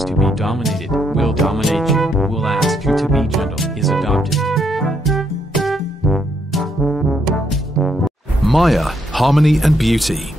wants to be dominated will dominate you, will ask you to be gentle, is adopted. Maya, harmony and beauty.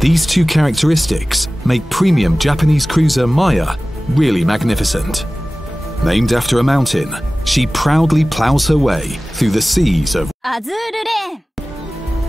These two characteristics make premium Japanese cruiser Maya really magnificent. Named after a mountain, she proudly plows her way through the seas of Azure.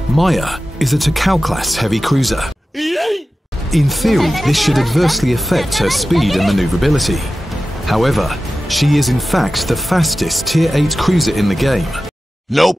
Maya is a Takao class heavy cruiser. Yay! In theory, this should adversely affect her speed and maneuverability. However, she is in fact the fastest Tier 8 cruiser in the game. Nope.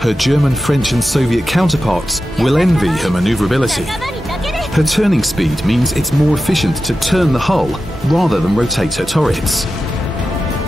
Her German, French and Soviet counterparts will envy her maneuverability. Her turning speed means it's more efficient to turn the hull rather than rotate her turrets.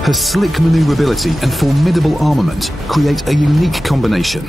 Her slick maneuverability and formidable armament create a unique combination.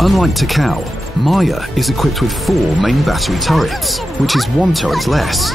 Unlike Takao, Maya is equipped with four main battery turrets, which is one turret less.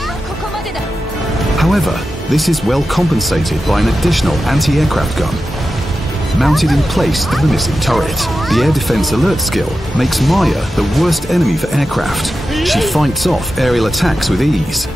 However, this is well compensated by an additional anti-aircraft gun. Mounted in place of the missing turret, the air defense alert skill makes Maya the worst enemy for aircraft. She fights off aerial attacks with ease.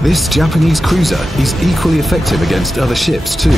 This Japanese cruiser is equally effective against other ships too,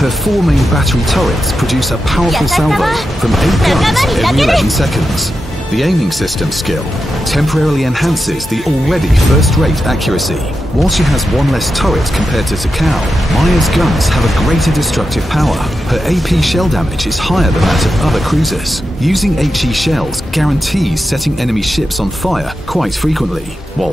her four main battery turrets produce a powerful salvo from 8 guns every 11 seconds. The aiming system skill temporarily enhances the already first-rate accuracy. While she has one less turret compared to Takao, Maya's guns have a greater destructive power. Her AP shell damage is higher than that of other cruisers. Using HE shells guarantees setting enemy ships on fire quite frequently. While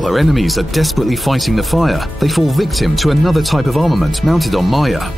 her enemies are desperately fighting the fire, they fall victim to another type of armament mounted on Maya.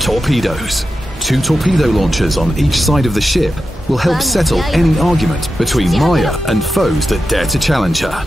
Torpedoes. Two torpedo launchers on each side of the ship will help settle any argument between Maya and foes that dare to challenge her.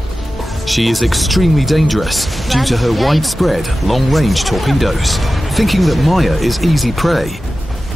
She is extremely dangerous due to her widespread long-range torpedoes, thinking that Maya is easy prey.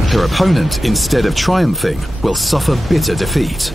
Her opponent, instead of triumphing, will suffer bitter defeat.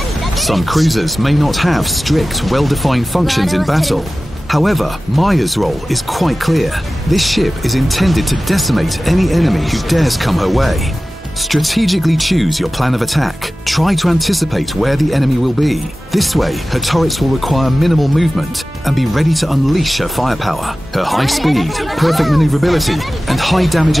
Some cruisers may not have strict, well-defined functions in battle, However, Maya's role is quite clear. This ship is intended to decimate any enemy who dares come her way. Strategically choose your plan of attack. Try to anticipate where the enemy will be. This way, her turrets will require minimal movement and be ready to unleash her firepower. Her high speed, perfect maneuverability, and high damage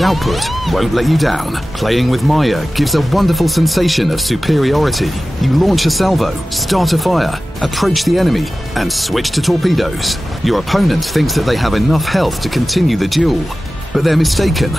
output won't let you down. Playing with Maya gives a wonderful sensation of superiority. You launch a salvo, start a fire, approach the enemy, and switch to torpedoes. Your opponent thinks that they have enough health to continue the duel, but they're mistaken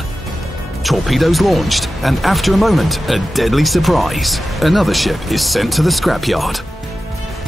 torpedoes launched, and after a moment, a deadly surprise. Another ship is sent to the scrapyard.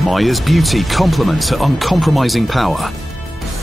Maya's beauty complements her uncompromising power.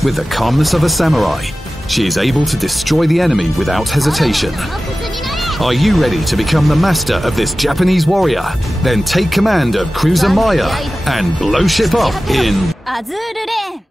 With the calmness of a samurai, she is able to destroy the enemy without hesitation. Are you ready to become the master of this Japanese warrior? Then take command of Cruiser Maya and blow ship up in Azure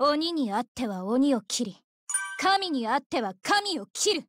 鬼にあっては鬼を切り神にあっては神を切る。